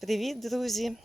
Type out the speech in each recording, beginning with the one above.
Привіт, друзі!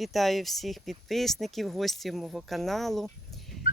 Вітаю всіх підписників, гостів мого каналу.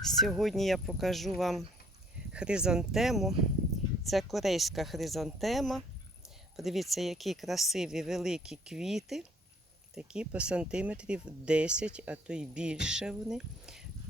Сьогодні я покажу вам хризантему. Це корейська хризантема. Подивіться, які красиві великі квіти. Такі по сантиметрів 10, а то й більше вони.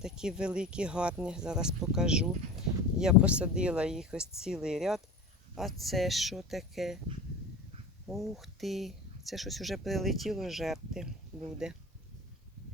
Такі великі, гарні. Зараз покажу. Я посадила їх ось цілий ряд. А це що таке? Ух ти! Це щось уже прилетіло жерти буде.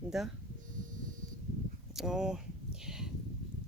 Да? О,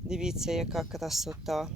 дивіться, яка красота.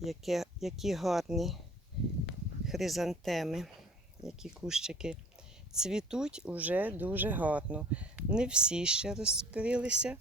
Яке, які гарні хризантеми, які кущики. Цвітуть уже дуже гарно. Не всі ще розкрилися,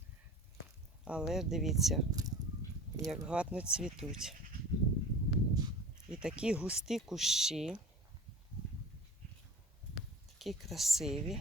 але дивіться, як гарно цвітуть. І такі густі кущі. Такі красиві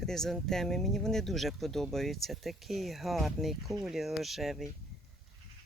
хризантеми. Мені вони дуже подобаються. Такий гарний колір рожевий.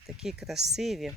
Такі красиві.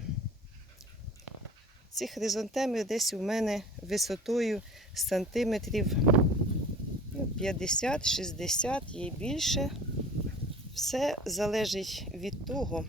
Ці хризантеми десь у мене висотою сантиметрів ну, 50-60 і більше. Все залежить від того,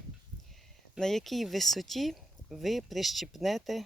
на якій висоті ви прищіпнете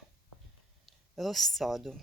розсаду.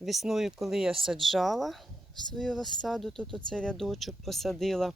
Весною, коли я саджала свою розсаду, тут оцей рядочок посадила.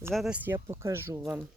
Зараз я покажу вам.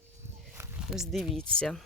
Ось дивіться.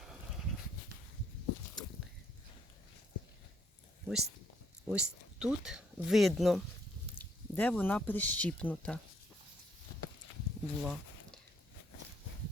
Ось, ось тут видно, де вона прищіпнута була.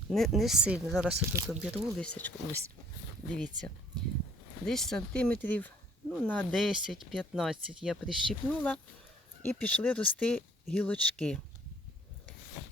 Не, не сильно. Зараз я тут обірву лисячку. Ось, дивіться. Десь сантиметрів ну, на 10-15 я прищіпнула і пішли рости гілочки.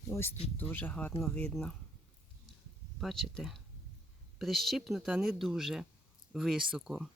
Ось тут дуже гарно видно. Бачите? Прищіпнута не дуже високо.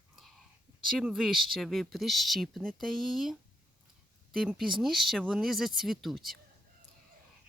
Чим вище ви прищіпнете її, тим пізніше вони зацвітуть.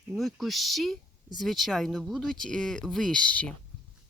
Ну і кущі, звичайно, будуть е, вищі,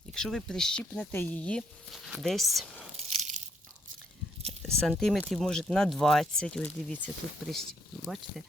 якщо ви прищіпнете її десь сантиметрів, може, на 20. Ось дивіться, тут прищіпну, бачите,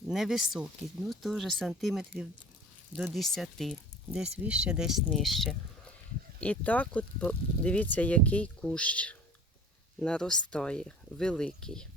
невисокий, ну теж сантиметрів до 10. Десь вище, десь нижче. І так от дивіться, який кущ наростає, великий.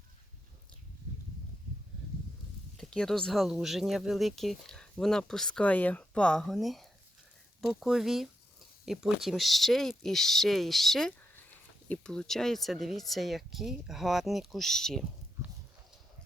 Такі розгалуження великі. Вона пускає пагони бокові, і потім ще, і ще, і ще. І виходить, дивіться, які гарні кущі.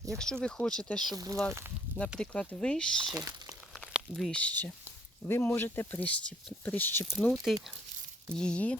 Якщо ви хочете, щоб була, наприклад, вище, вище, ви можете прищіп- прищіпнути її,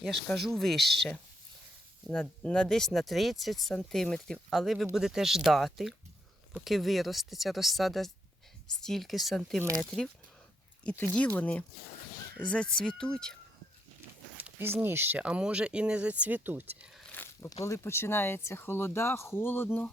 я ж кажу, вище, на, на десь на 30 сантиметрів, але ви будете ждати, поки виросте ця розсада стільки сантиметрів, і тоді вони зацвітуть пізніше, а може і не зацвітуть. Бо коли починається холода, холодно,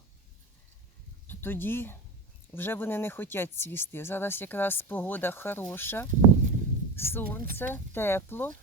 то тоді вже вони не хочуть цвісти. Зараз якраз погода хороша, сонце, тепло.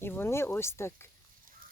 І вони ось так,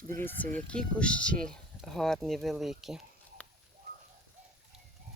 дивіться, які кущі гарні, великі.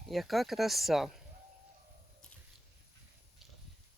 Яка краса.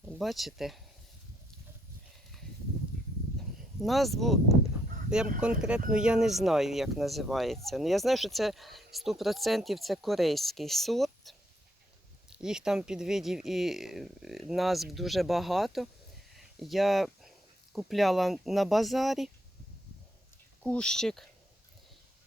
Бачите? Назву прям конкретно я не знаю, як називається. Ну, я знаю, що це 100% це корейський сорт. Їх там підвидів і е, назв дуже багато. Я купляла на базарі кущик.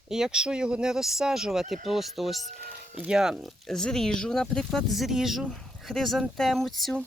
І якщо його не розсаджувати, просто ось я зріжу, наприклад, зріжу хризантему цю,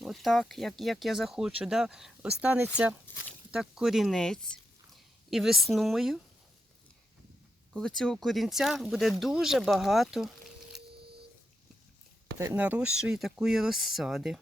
отак, як, як я захочу, да? останеться так корінець. І весною, коли цього корінця буде дуже багато нарощує такої розсади.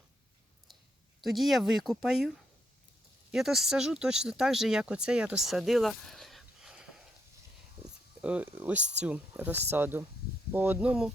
Тоді я викопаю і розсажу точно так же, як оце я розсадила е, ось цю розсаду. По одному,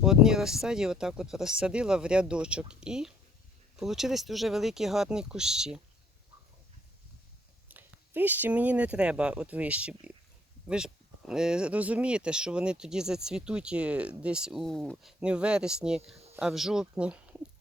по одній розсаді отак от розсадила в рядочок і получились дуже великі гарні кущі. Вищі мені не треба, от вищі. Ви ж е, розумієте, що вони тоді зацвітуть е, десь у не в вересні, а в жовтні.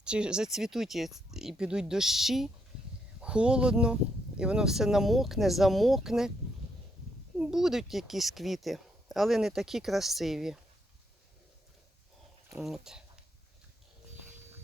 Чи зацвітуть і- підуть дощі, холодно, і воно все намокне, замокне. Будуть якісь квіти, але не такі красиві. От.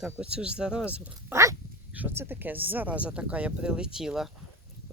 Так, оцю ж заразу. Ай! Що це таке? Зараза така я прилетіла.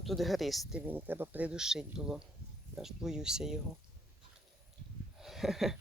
Тут гристи мені треба придушити було. Аж боюся його.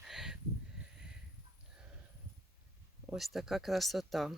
Ось така красота.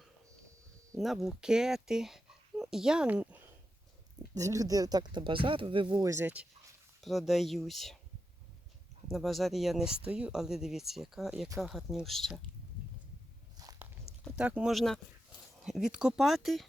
На букети. Ну, я... Люди так на базар вивозять, продають. На базарі я не стою, але дивіться, яка, яка гарнюща. Отак можна відкопати,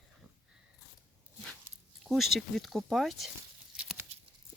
кущик відкопати.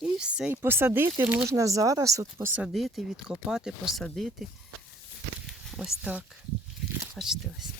І все. І посадити можна зараз от посадити, відкопати, посадити. Ось так. Бачите, ось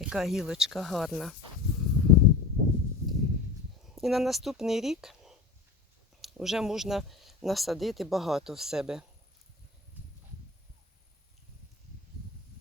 яка гілочка гарна. І на наступний рік вже можна насадити багато в себе.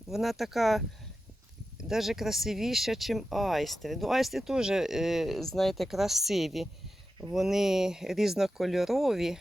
Вона така навіть красивіша, ніж айстри. Ну, айстри теж, е, знаєте, красиві. Вони різнокольорові.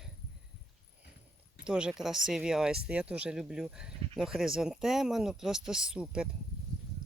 Теж красиві айстри. Я теж люблю. Ну, хризантема, ну просто супер.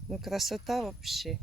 Ну, красота взагалі.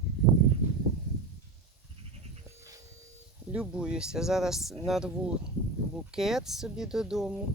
Любуюся. Зараз нарву букет собі додому.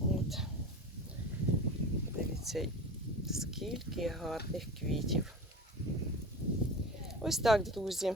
От. Дивіться, скільки гарних квітів. Ось так, друзі.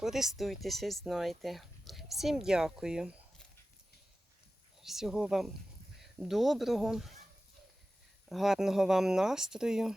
Користуйтеся, знайте. Всім дякую. Всього вам доброго, гарного вам настрою.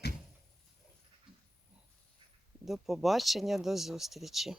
До побачення, до зустрічі.